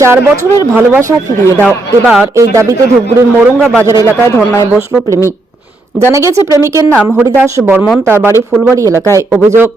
চার বছরের ভালোবাসা ফিরিয়ে দাও। এবার এই দাবিতে ধূপগুড়ির মোরঙ্গা বাজার এলাকায় ধর্নায় বসল প্রেমিক। জানা গেছে প্রেমিকের নাম হরিদাস বর্মন, তার বাড়ি ফুলবাড়ি এলাকায়। অভিযোগ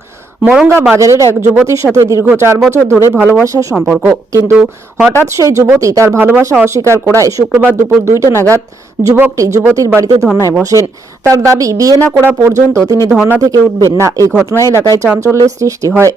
মোরঙ্গা বাজারের এক যুবতীর সাথে দীর্ঘ চার বছর ধরে ভালোবাসার সম্পর্ক। কিন্তু হঠাৎ সেই যুবতী তার ভালোবাসা অস্বীকার করায় শুক্রবার দুপুর দুইটা নাগাদ যুবকটি যুবতীর বাড়িতে ধর্নায় বসেন। তার দাবি, বিয়ে না করা পর্যন্ত তিনি ধর্না থেকে উঠবেন না। এই ঘটনায় এলাকায় চাঞ্চল্যের সৃষ্টি হয়।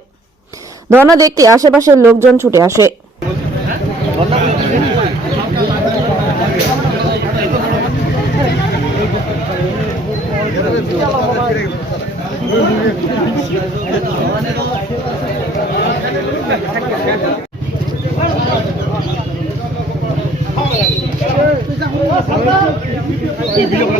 ধর্না দেখতে আশেপাশের লোকজন ছুটে আসে।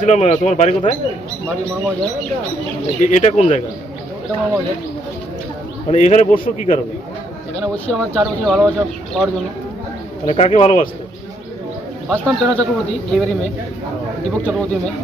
ছিলাম আহ, তোমার বাড়ি কোথায়? এটা কোন জায়গা? মানে এখানে বসছো কি কারণে? এখানে বসছি আমার চার বছর ভালোবাসা পাওয়ার জন্য। মানে কাকে ভালোবাসতে? বাঁচতাম প্রেরণা চক্রবর্তী এইবারই মেয়ে দীপক চক্রবর্তী মেয়ে।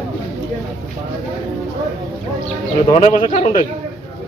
মানে ধর্নায় বসার কারণটা কি?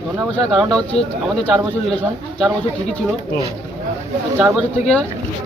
ধন্যবাদ বসার কারণটা হচ্ছে আমাদের চার বছর রিলেশন চার বছর ঠিকই ছিল। চার বছর থেকে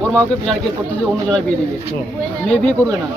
ওর মাকে প্রেশার কেয়ার করতে যে অন্য জায়গায় বিয়ে দিবে মেয়ে বিয়ে করবে না।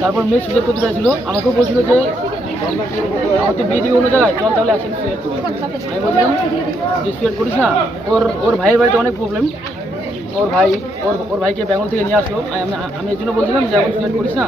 তারপর মেয়ে সুযোগ করতে চাইছিল। আমাকেও বলছিল যে, আমার তো বিয়ে দিবে অন্য জায়গায়, চল তাহলে একসাথে সুয়েট আমি বললাম, যে সুয়েট করিস না, ওর ওর ভাইয়ের বাড়িতে অনেক প্রবলেম ওর ভাই, ওর ওর ভাইকে বেঙ্গল থেকে নিয়ে আসলো আমি আমি এর জন্য বলছিলাম যে, এখন সুয়েট করিস না,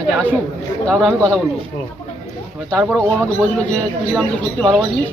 আগে আসুক, তারপর আমি কথা বলব। তারপরে ও আমাকে বলছিল যে, তুই যদি আমাকে সত্যি ভালোবাসিস?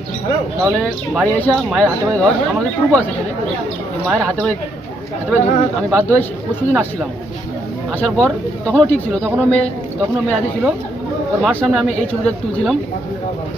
তাহলে বাড়ি এসে মায়ের হাতে পায়ে ধর। আমাদের পূর্ব আছে এখানে যে মায়ের হাতে পায়ে হাতে পায়ে আমি বাধ্য হয়ে পরশু দিন আসছিলাম। আসার পর তখনও ঠিক ছিল, তখনও মেয়ে তখনও মেয়ে আদি ছিল। ওর মার সামনে আমি এই ছবিটা তুলছিলাম।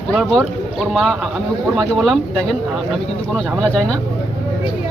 তোলার পর ওর মা, আমি ওর মাকে বললাম, দেখেন আমি কিন্তু কোনো ঝামেলা চাই না।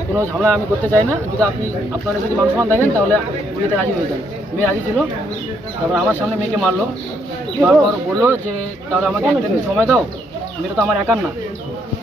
কোনো ঝামেলা আমি করতে চাই না। যদি আপনি, আপনারা যদি মান দেখেন, তাহলে বিয়েতে রাজি হয়ে যান। মেয়ে রাজি ছিল তারপর আমার সামনে মেয়েকে মারলো। তারপর বলল যে তাহলে আমাকে একটা দিন সময় দাও মেয়েটা তো আমার একার না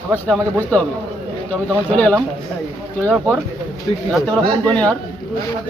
সবার সাথে আমাকে বসতে হবে। তো আমি তখন চলে এলাম। চলে যাওয়ার পর রাত্রেবেলা ফোন করে আর।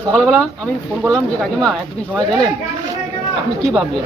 সকালবেলা আমি ফোন করলাম যে কাকিমা একদিন সময় দিলেন আপনি কী ভাবলেন?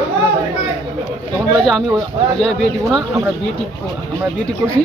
তখন বলে যে আমি ওই জায়গায় বিয়ে দিব না আমরা বিয়ে ঠিক আমরা বিয়ে ঠিক করছি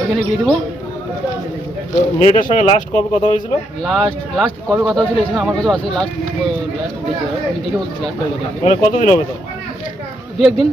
ওইখানে বিয়ে দিব। মেয়েটার সঙ্গে লাস্ট কবে কথা হয়েছিল? লাস্ট লাস্ট কবে কথা হয়েছিল এখানে আমার কাছে আছে লাস্ট লাস্ট দেখি আমি দেখে বলছি লাস্ট কবে কথা মানে কতদিন হবে তো? দু একদিন।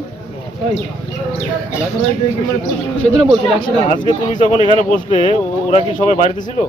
সেদিনও বলছিল আজকে তুমি যখন এখানে বসলে ওরা কি সবাই বাড়িতে ছিল?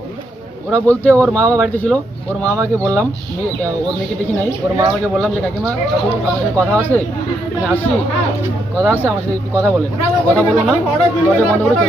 ওরা বলতে ওর মা বাবা বাড়িতে ছিল ওর মা বাবাকে বললাম ওর মেয়েকে দেখি নাই। ওর মা বাবাকে বললাম যে কাকিমা কাকু আমার সাথে কথা আছে? আমি আসছি। কথা আছে আমার সাথে একটু কথা বলেন। কথা বলব না দরজা বন্ধ করে চলে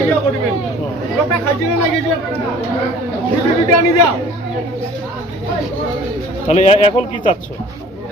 তাহলে এখন কি চাচ্ছ?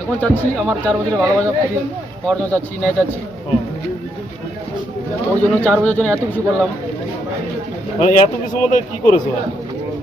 এখন চাচ্ছি আমার চার বছরের ভালোবাসা ফিরে পাওয়ার জন্য চাচ্ছি ন্যায় চাচ্ছি। হুম। ওর জন্য চার বছর জন্য এত কিছু করলাম। মানে এত কিছু মধ্যে কি করেছ?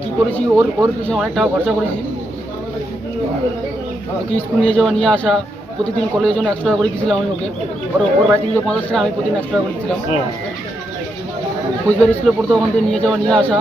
কি করেছি? ওর ওর পিছনে অনেক টাকা খরচা করেছি। ওকে স্কুল নিয়ে যাওয়া নিয়ে আসা প্রতিদিন কলেজের জন্য একশো টাকা করে গেছিলাম আমি ওকে। ওর ওর বাড়ি থেকে পঞ্চাশ টাকা আমি প্রতিদিন একশো টাকা করে দিয়েছিলাম। কুচবিহার স্কুলে পড়তে ওখান থেকে নিয়ে যাওয়া নিয়ে আসা।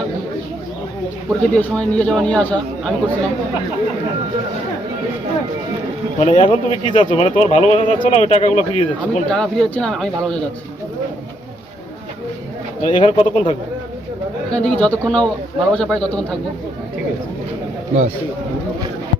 পরীক্ষা দিয়ে সময় নিয়ে যাওয়া নিয়ে আসা আমি করছিলাম। মানে এখন তুমি কি চাচ্ছ? মানে তোমার ভালোবাসা চাচ্ছ না ওই টাকাগুলো ফিরিয়ে যাচ্ছ? আমি টাকা ফিরে যাচ্ছি না আমি ভালোবাসা যাচ্ছি। এখানে কতক্ষণ থাকবে? এখানে দেখি যতক্ষণ না ভালোবাসা পাই ততক্ষণ থাকব। ঠিক আছে।